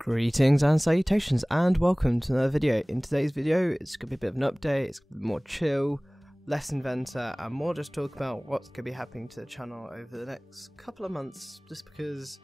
Greetings and salutations and welcome to another video. In today's video it's going to be a bit of an update, it's going to be more chill, less inventor and more just talk about what's going to be happening to the channel over the next couple of months just because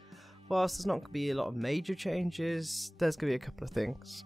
whilst there's not going to be a lot of major changes, there's going to be a couple of things.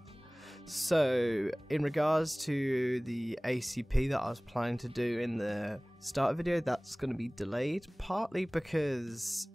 So in regards to the ACP that I was planning to do in the start video, that's going to be delayed partly because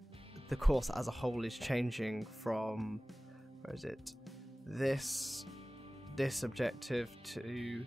the course as a whole is changing from is it? This this objective to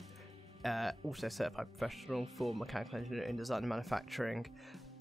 uh, also certified professional for mechanical engineering, in design and manufacturing,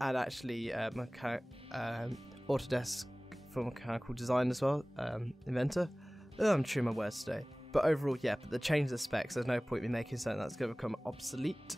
and actually uh, um, Autodesk for mechanical design as well, um, inventor. Oh, I'm chewing my words today. But overall, yeah, but the change of the specs, there's no point in making something that's going to become obsolete.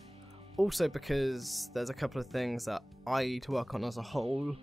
Also because there's a couple of things that I need to work on as a whole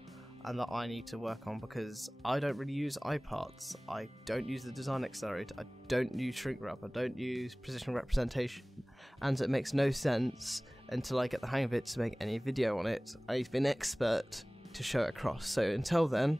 and that I need to work on because I don't really use iParts. I don't use the design accelerator. I don't use shrink wrap. I don't use precision representation. And it makes no sense until I get the hang of it to make any video on it. I need to be an expert to show it across. So until then,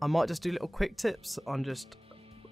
I might just do little quick tips on just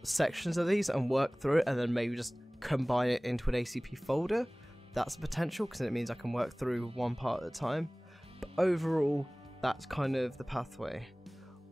sections of these and work through it and then maybe just combine it into an ACP folder. That's a potential because it means I can work through one part at a time. But overall, that's kind of the pathway.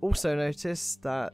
Also notice that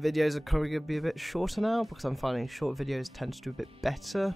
videos are probably going to be a bit shorter now because I'm finding short videos tend to do a bit better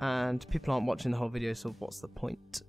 and people aren't watching the whole video so what's the point?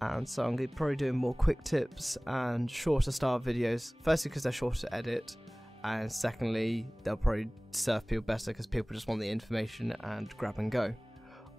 And so I'm going to probably doing more quick tips and shorter style videos. Firstly because they're shorter to edit and secondly they'll probably serve people better because people just want the information and grab and go.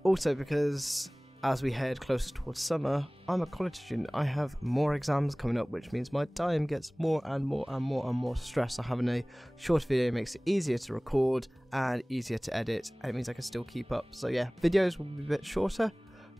Also because as we head closer towards summer, I'm a college student. I have more exams coming up, which means my time gets more and more and more and more stressed. So having a short video makes it easier to record and easier to edit, and it means I can still keep up. So yeah, videos will be a bit shorter,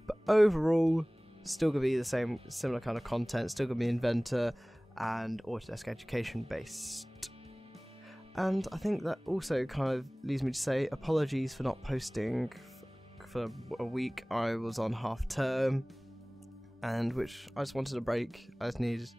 but overall, still gonna be the same, similar kind of content. Still gonna be Inventor and Autodesk Education based. And I think that also kind of leads me to say apologies for not posting for a week. I was on half term, and which I just wanted a break. I just needed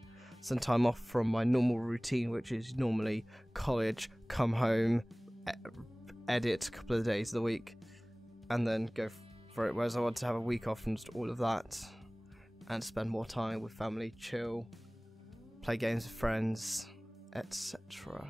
some time off from my normal routine, which is normally college, come home, edit a couple of days of the week, and then go for it. Whereas I wanted to have a week off from just all of that, and spend more time with family, chill, play games with friends, etc.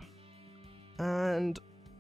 And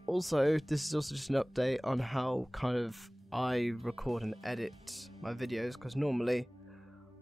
also, this is also just an update on how kind of I record and edit my videos because normally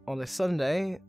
on a Sunday,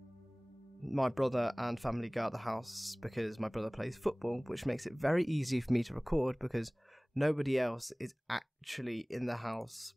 my brother and family go out the house because my brother plays football, which makes it very easy for me to record because nobody else is actually in the house,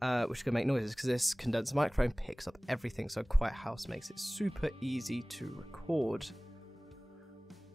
uh, which can make noises because this condenser microphone picks up everything. So a quiet house makes it super easy to record.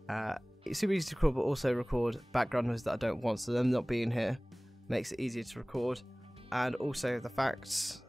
Uh, it's super easy to record, but also record background noise that I don't want. So them not being here makes it easier to record. And also the fact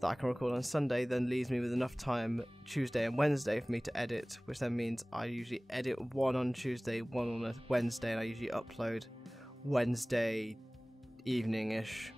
that I can record on Sunday then leaves me with enough time Tuesday and Wednesday for me to edit, which then means I usually edit one on Tuesday, one on a Wednesday, and I usually upload Wednesday evening-ish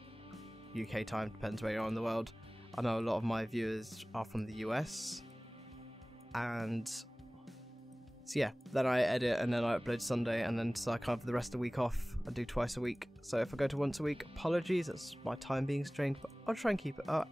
UK time, depends where you are in the world. I know a lot of my viewers are from the US, and so yeah, then I edit and then I upload Sunday, and then so I kind of the rest of the week off. I do twice a week. So if I go to once a week, apologies. That's my time being strained, but I'll try and keep it up.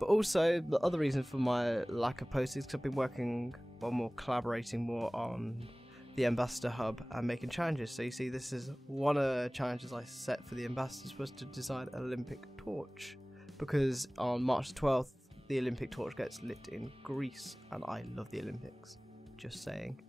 But also the other reason for my lack of posts is because I've been working or more collaborating more on the Ambassador Hub and making challenges. So you see, this is one of the challenges I set for the ambassadors was to design an Olympic torch, because on March 12th the Olympic torch gets lit in Greece, and I love the Olympics. Just saying.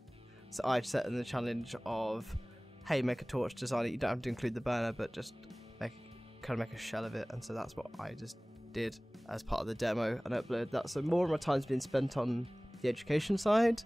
So I've set them the challenge of, hey, make a torch, design it. You don't have to include the burner, but just make kind of make a shell of it. And so that's what I just did as part of the demo and uploaded that. So more of my time's been spent on the education side,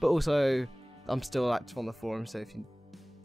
but also I'm still active on the forum. So if you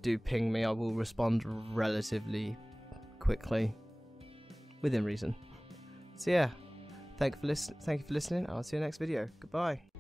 do ping me, I will respond relatively quickly, within reason. So yeah, thank you for listening. Thank you for listening. I'll see you next video. Goodbye.